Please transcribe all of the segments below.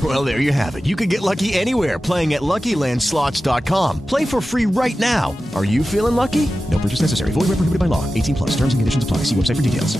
Well, there you have it. You can get lucky anywhere playing at LuckyLandSlots.com. Play for free right now. Are you feeling lucky? No purchase necessary. Void where prohibited by law. 18 plus. Terms and conditions apply. See website for details.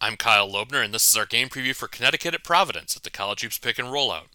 I'm Kyle Loebner, and this is our game preview for Connecticut at Providence at the College Hoops Pick and Rollout.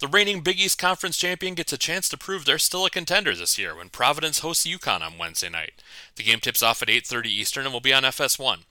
The reigning Big East Conference champion gets a chance to prove they're still a contender this year when Providence hosts UConn on Wednesday night. The game tips off at 8:30 Eastern and will be on FS1.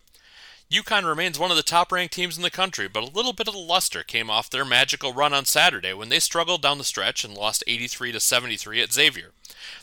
UConn remains one of the top-ranked teams in the country, but a little bit of the luster came off their magical run on Saturday when they struggled down the stretch and lost 83 to 73 at Xavier.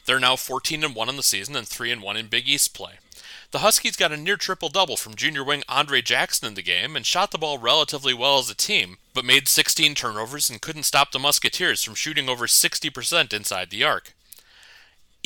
They're now 14 and 1 in the season and 3 and 1 in Big East play. The Huskies got a near triple double from junior wing Andre Jackson in the game and shot the ball relatively well as a team, but made 16 turnovers and couldn't stop the Musketeers from shooting over 60% inside the arc.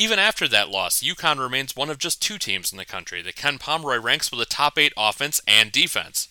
Even after that loss, UConn remains one of just two teams in the country that Ken Pomeroy ranks with a top 8 offense and defense.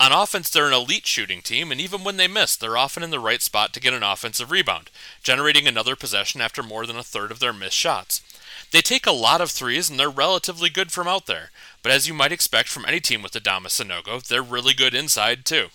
On offense, they're an elite shooting team, and even when they miss, they're often in the right spot to get an offensive rebound, generating another possession after more than a third of their missed shots. They take a lot of threes and they're relatively good from out there, but as you might expect from any team with Adama Sanogo, they're really good inside too.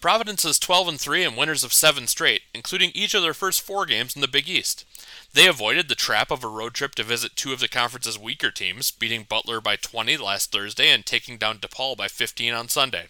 Providence is 12 and 3 and winners of 7 straight, including each of their first 4 games in the Big East. They avoided the trap of a road trip to visit two of the conference's weaker teams, beating Butler by 20 last Thursday and taking down DePaul by 15 on Sunday.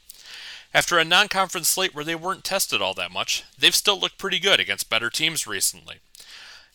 After a non conference slate where they weren't tested all that much, they've still looked pretty good against better teams recently.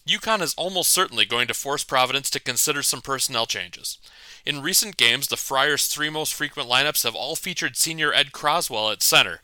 UConn is almost certainly going to force Providence to consider some personnel changes. In recent games, the Friars' three most frequent lineups have all featured senior Ed Croswell at center,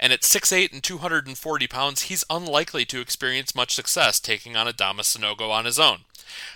and at 6'8 and 240 pounds, he's unlikely to experience much success taking on Adama Sanogo on his own.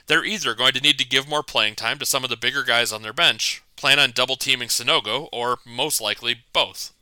They're either going to need to give more playing time to some of the bigger guys on their bench, plan on double teaming Sanogo, or most likely both.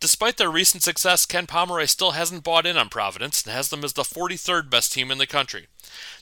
Despite their recent success, Ken Pomeroy still hasn't bought in on Providence and has them as the 43rd best team in the country.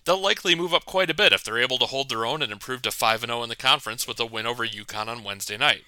They'll likely move up quite a bit if they're able to hold their own and improve to 5 0 in the conference with a win over UConn on Wednesday night.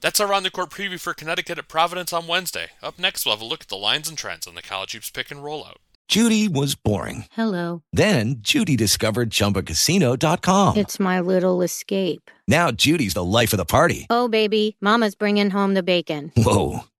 That's our on the court preview for Connecticut at Providence on Wednesday. Up next, we'll have a look at the lines and trends on the College Hoops pick and rollout. Judy was boring. Hello. Then Judy discovered ChumbaCasino.com. It's my little escape. Now Judy's the life of the party. Oh, baby, Mama's bringing home the bacon. Whoa,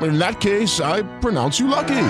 In that case, I pronounce you lucky.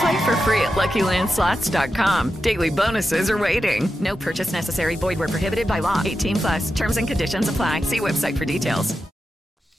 Play for free at LuckyLandSlots.com. Daily bonuses are waiting. No purchase necessary. Void were prohibited by law. 18 plus. Terms and conditions apply. See website for details.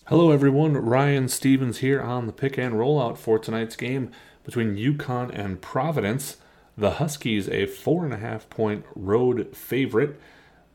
Hello, everyone. Ryan Stevens here on the pick and rollout for tonight's game between UConn and Providence. The Huskies, a four and a half point road favorite.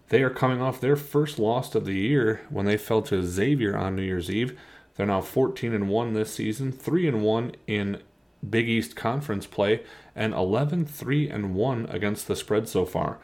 They are coming off their first loss of the year when they fell to Xavier on New Year's Eve. They're now 14 and 1 this season, 3 and 1 in Big East Conference play, and 11 3 and 1 against the spread so far.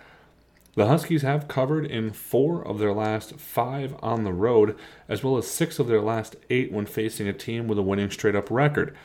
The Huskies have covered in four of their last five on the road, as well as six of their last eight when facing a team with a winning straight up record.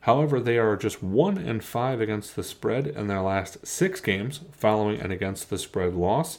However, they are just 1 and 5 against the spread in their last six games following an against the spread loss,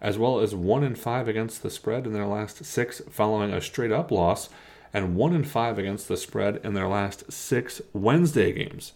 as well as 1 and 5 against the spread in their last six following a straight up loss, and 1 and 5 against the spread in their last six Wednesday games.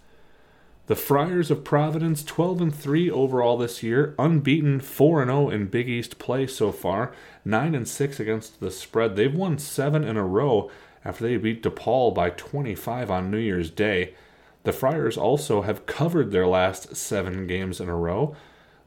The Friars of Providence 12 and 3 overall this year, unbeaten 4 and 0 in Big East play so far, 9 and 6 against the spread. They've won 7 in a row after they beat DePaul by 25 on New Year's Day. The Friars also have covered their last 7 games in a row.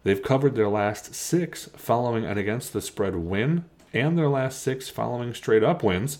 They've covered their last 6 following an against the spread win and their last 6 following straight up wins.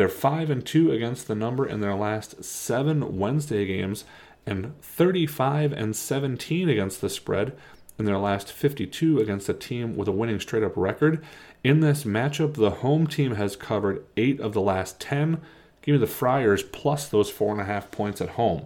They're 5 and 2 against the number in their last 7 Wednesday games and 35 and 17 against the spread in their last 52 against a team with a winning straight up record. In this matchup, the home team has covered 8 of the last 10. Give me the Friars plus those 4.5 points at home.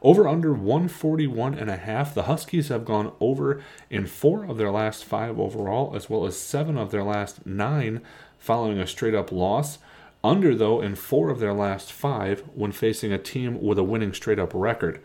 Over under 141 and a half. The Huskies have gone over in four of their last five overall, as well as seven of their last nine following a straight up loss. Under, though, in four of their last five when facing a team with a winning straight up record.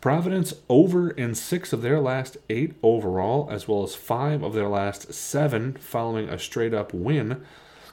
Providence over in six of their last eight overall, as well as five of their last seven following a straight up win.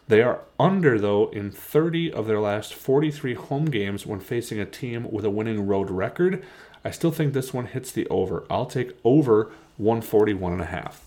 They are under, though, in 30 of their last 43 home games when facing a team with a winning road record. I still think this one hits the over. I'll take over 141.5.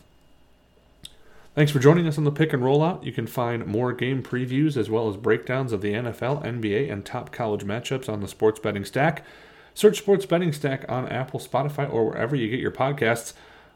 Thanks for joining us on the pick and rollout. You can find more game previews as well as breakdowns of the NFL, NBA, and top college matchups on the Sports Betting Stack. Search Sports Betting Stack on Apple, Spotify, or wherever you get your podcasts.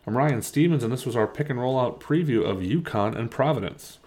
I'm Ryan Stevens, and this was our pick and rollout preview of UConn and Providence.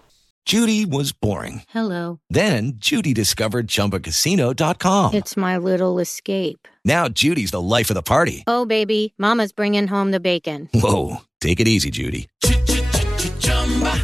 Judy was boring. Hello. Then Judy discovered ChumbaCasino.com. It's my little escape. Now Judy's the life of the party. Oh, baby, Mama's bringing home the bacon. Whoa, take it easy, Judy.